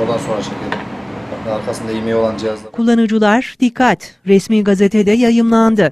Oradan sonra çekelim. Arkasında e-mail olan cihazlar. Kullanıcılar dikkat, resmi gazetede yayımlandı.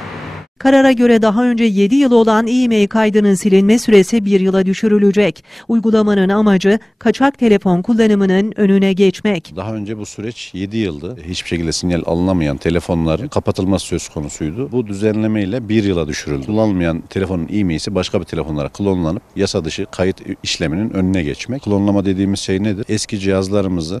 Karara göre daha önce 7 yıl olan e-mail kaydının silinme süresi 1 yıla düşürülecek. Uygulamanın amacı kaçak telefon kullanımının önüne geçmek. Daha önce bu süreç 7 yıldı. Hiçbir şekilde sinyal alınamayan telefonların kapatılması söz konusuydu. Bu düzenlemeyle 1 yıla düşürüldü. Kullanılmayan telefonun e-mail'si başka bir telefonlara klonlanıp yasa dışı kayıt işleminin önüne geçmek. Klonlama dediğimiz şey nedir? Eski cihazlarımızı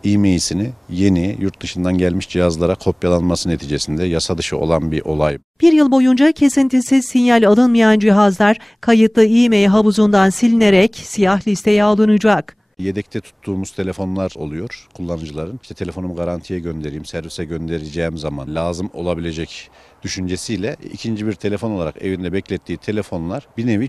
e-mail'sini yeni yurt dışından gelmiş cihazlara kopyalanması neticesinde yasa dışı olan bir olay. Bir yıl boyunca kesintisiz sinyal alınmayan cihazlar kayıtlı e-mail havuzundan silinerek siyah listeye alınacak. Yedekte tuttuğumuz telefonlar oluyor kullanıcıların. İşte telefonumu garantiye göndereyim, servise göndereceğim zaman lazım olabilecek düşüncesiyle ikinci bir telefon olarak evinde beklettiği telefonlar bir nevi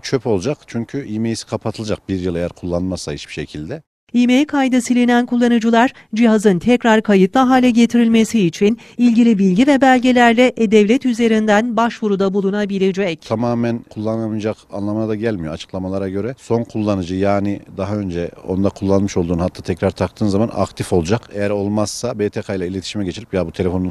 çöp olacak. Çünkü e-mail'si kapatılacak bir yıl eğer kullanmazsa hiçbir şekilde. E-mail kaydı silinen kullanıcılar cihazın tekrar kayıtlı hale getirilmesi için ilgili bilgi ve belgelerle e-devlet üzerinden başvuruda bulunabilecek. Tamamen kullanamayacak anlamına da gelmiyor açıklamalara göre. Son kullanıcı yani daha önce onda kullanmış olduğun hattı tekrar taktığın zaman aktif olacak. Eğer olmazsa BTK ile iletişime geçirip ya bu telefonun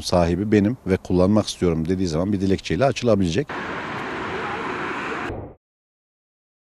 sahibi benim ve kullanmak istiyorum dediği zaman bir dilekçeyle açılabilecek.